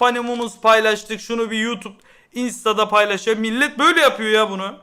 Fanimumuz paylaştık. Şunu bir YouTube, Insta'da paylaşıyor. Millet böyle yapıyor ya bunu.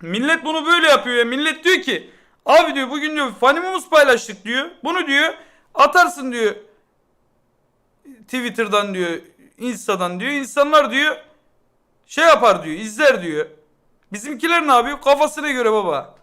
Millet bunu böyle yapıyor ya. Millet diyor ki abi diyor bugün diyor fanimumuz paylaştık diyor. Bunu diyor atarsın diyor. Twitter'dan diyor, Insta'dan diyor. İnsanlar diyor şey yapar diyor, izler diyor. Bizimkiler ne yapıyor? Kafasına göre baba.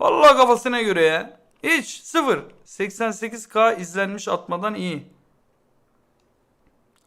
Vallahi kafasına göre ya. Hiç sıfır. 88k izlenmiş atmadan iyi.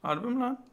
Harbi mi lan?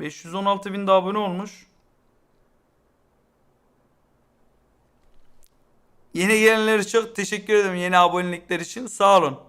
516 bin de abone olmuş. Yeni gelenlere çok teşekkür ederim yeni abonelikler için. Sağ olun.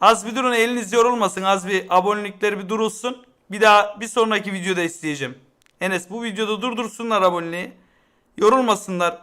Az bir durun eliniz yorulmasın. Az bir abonelikler bir durulsun. Bir daha bir sonraki videoda isteyeceğim. Enes bu videoda durdursunlar aboneliği. Yorulmasınlar.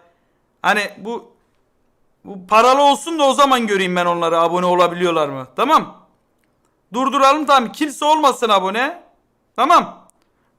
Hani bu bu paralı olsun da o zaman göreyim ben onları abone olabiliyorlar mı? Tamam. Durduralım tamam. Kimse olmasın abone. Tamam.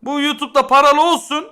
Bu YouTube'da paralı olsun.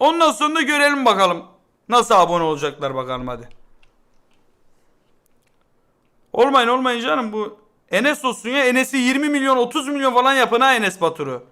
Ondan sonra da görelim bakalım. Nasıl abone olacaklar bakalım hadi. Olmayın olmayın canım bu Enes olsun ya Enes'i 20 milyon 30 milyon falan yapın ha Enes Batur'u.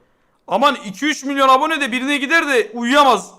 Aman 2-3 milyon abone de birine gider de uyuyamaz.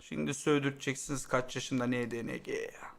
Şimdi sövdürteceksiniz kaç yaşında ne DNG ya.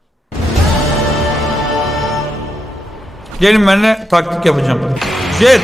Gelin benimle taktik yapacağım. Jet.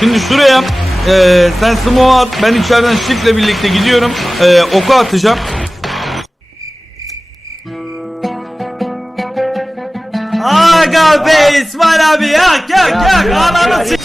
Şimdi şuraya eee sen smoke at ben içeriden shiftle birlikte gidiyorum. Eee oku atacağım. Aga be İsmail abi yak yak yak ananı s-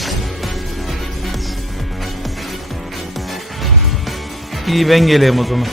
İyi ben geleyim o zaman.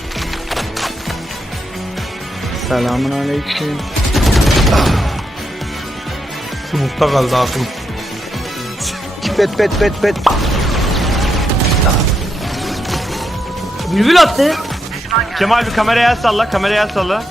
Selamun aleyküm. Smoke'ta kaldı aklım. Pet pet pet pet. Bülbül attı. Kemal bir kameraya el salla, kameraya el salla.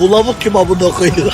Bu lavuk kim amına koyuyor?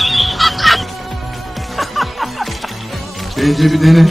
Bence bir dene.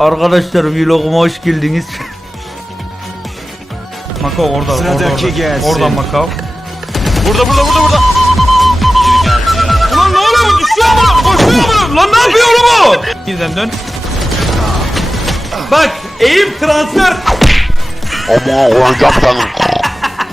Arkadaşlar vloguma hoş geldiniz. Makao orada. Orada, orada. Oradan Makao. Burada, burada, burada, burada. Lan ne yapıyor oğlum bu? Birden dön. Bak eğim transfer. Ama oyuncaktan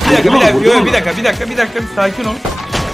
Bir dakika bir dakika yo, bir dakika bir dakika bir dakika bir sakin ol.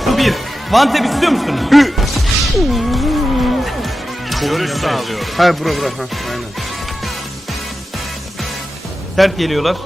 Şu bir. Tap istiyor musunuz? Görüş sağlıyor. Ha bura bura ha aynen. Sert geliyorlar.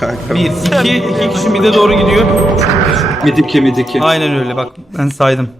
Kanka. Bir, iki, iki kişi mide doğru gidiyor. Midiki midiki. Aynen öyle bak ben saydım.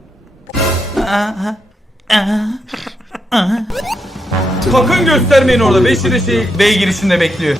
Sakın göstermeyin orada. Beşi de şey B girişinde bekliyor.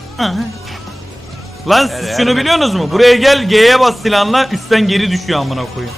Lan siz şunu biliyorsunuz mu? Buraya gel G'ye bas silahla üstten geri düşüyor amına koyayım.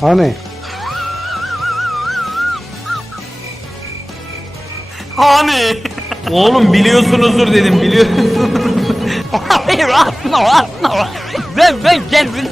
Hani? Hani? Oğlum biliyorsunuzdur dedim biliyor. Hayır atma atma. Ben ben kendim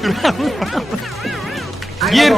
Gir.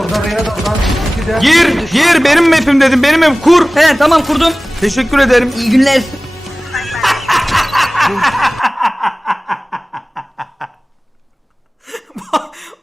Gir, gir benim map'im dedim. Benim map kur. He tamam kurdum. Teşekkür ederim. İyi günler.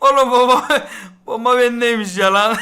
Oğlum baba bomba bendeymiş ya lan.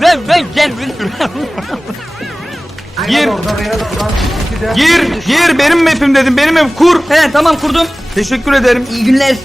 Ben ben kendim Gir. Gir, gir benim map'im dedim. Benim map kur. He tamam kurdum. Teşekkür ederim. İyi günler.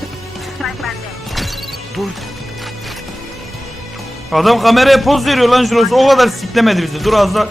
Adam kameraya poz veriyor lan Juros. O kadar siklemedi bizi. Dur az da.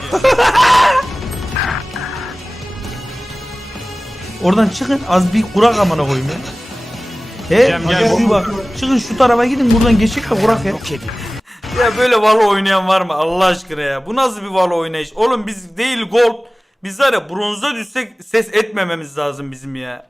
Oradan çıkın az bir kurak amına koyayım ya. He, Cem, bak gel. şu bak. Çıkın şu tarafa gidin buradan geçik de kurak ya. Ya böyle Valo oynayan var mı Allah aşkına ya? Bu nasıl bir Valo oynayış? Oğlum biz değil gold. Biz var ya bronza düşsek ses etmememiz lazım bizim ya.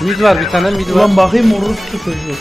Mid var bir tane mid var. Ulan bakayım orospu çocuğu.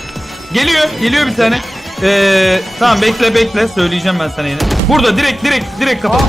Geliyor, geliyor bir tane. Ee, tamam bekle bekle söyleyeceğim ben sana yine. Burada direkt direkt direkt kapat.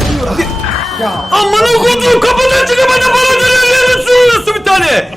Amına koyduğum kapıdan çıkıp bana para veriyorsun söylüyorsun bir tane.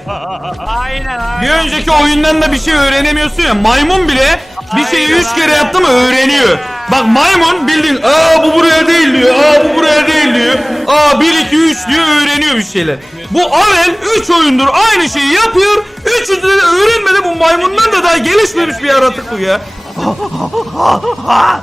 Aynen aynen. Bir önceki oyundan da bir şey öğrenemiyorsun ya. Maymun bile bir şeyi üç kere yaptı mı öğreniyor. Bak maymun bildiğin aa bu buraya değil diyor. Aa bu buraya değil diyor. Aa 1 2 3 diyor öğreniyor bir şeyler. Bu Avel 3 oyundur aynı şeyi yapıyor. Üçünde de öğrenmedi bu maymundan da daha gelişmemiş bir yaratık bu ya.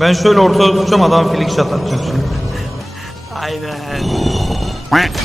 Ben şöyle ortada tutacağım adam flick shot atacağım şimdi. Aynen.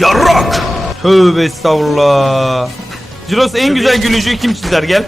Yarrak. Tövbe estağfurullah. Ciros en güzel gülücüğü kim çizer gel.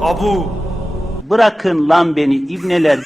Abu. Bırakın lan beni ibneler.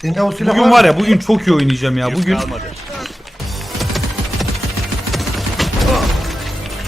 Senin o silah Bugün var ya bugün çok iyi oynayacağım ya. Bugün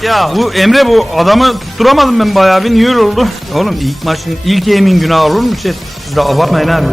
Ya bu Emre bu adamı tutturamadım ben bayağı bir niye öyle oldu? Oğlum ilk maçın ilk emin günah olur mu chat? Siz de abartmayın abi.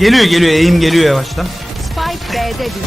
Geliyor geliyor eğim geliyor yavaştan. Spike B'de düştü.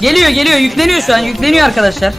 Geliyor geliyor yükleniyor şu an yükleniyor arkadaşlar.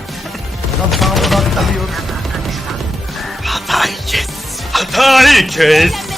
Hatayı kes.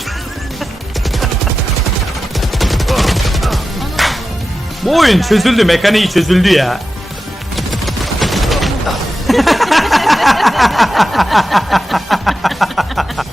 Bu oyun çözüldü, mekaniği çözüldü ya.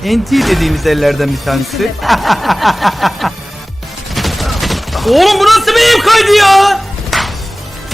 NT dediğimiz ellerden bir tanesi. Oğlum bu nasıl bir ev kaydı ya?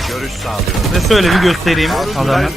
Görüş sağlıyor. Size şöyle bir göstereyim adamı.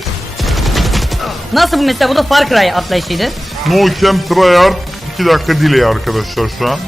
Nasıl bu mesela bu da Far Cry atlayışıydı. No Camp Tryhard 2 dakika delay arkadaşlar şu an.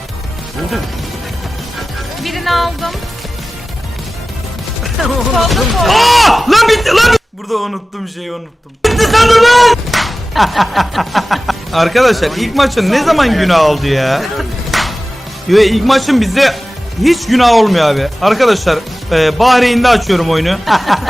Birini aldım. Solda sol. Lan bitti lan! Burada unuttum şeyi unuttum. Bitti sandım lan! Arkadaşlar ilk maçın ne zaman günah oldu ya? Yo ilk maçın bize hiç günah olmuyor abi. Arkadaşlar e, Bahreyn'de açıyorum oyunu.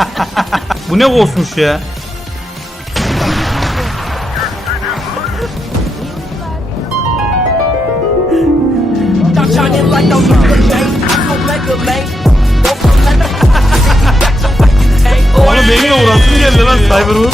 Bu ne bozmuş ya? Oğlum benim de uğraşım geldi lan Cyberwood.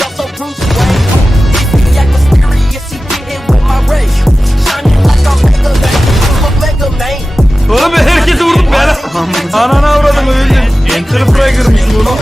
Oğlum ben herkesi vurdum ben. Ananı avradım öldüm. Enter Fragger'mışım oğlum.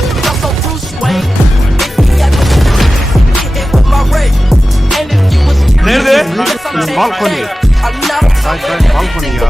Nerede? Balkoni. Say say balkoni ya.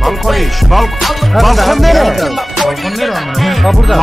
Balkoni. Balkoni. Balkon. Balkon nereye? Balkon nerede amına? Ha burada.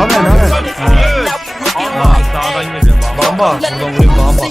Bamba. Buradan vurayım bamba.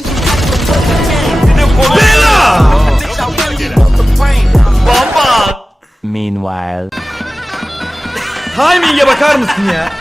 Bella! Bamba! Meanwhile. Timing'e bakar mısın ya?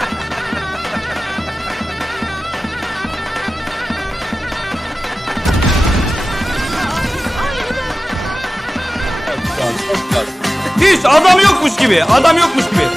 Hiç adam yokmuş gibi. Adam yokmuş gibi.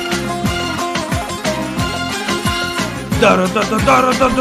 Darı da da darı da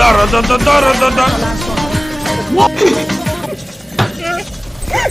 da. Darı da da darı da da.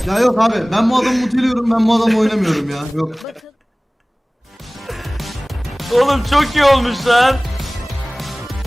Ya yok abi ben bu adamı muteliyorum ben bu adamı oynamıyorum ya. Yok. Oğlum çok iyi olmuş lan.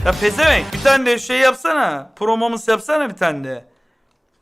Ya pezevenk bir tane de şey yapsana. Promomuz yapsana bir tane de.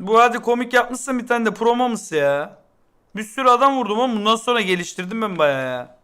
Bu hadi komik yapmışsın bir tane de promomuz ya. Bir sürü adam vurdum ama bundan sonra geliştirdim ben bayağı ya.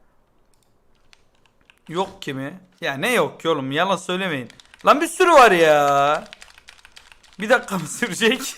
Yok kimi? Ya ne yok ki oğlum yalan söylemeyin. Lan bir sürü var ya. Bir dakika mı sürecek?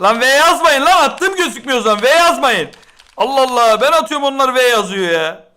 lan V yazmayın lan attığım gözükmüyor zaman V yazmayın. Allah Allah ben atıyorum onlar V yazıyor ya.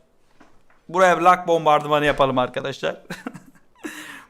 Buraya lak bombardımanı yapalım arkadaşlar.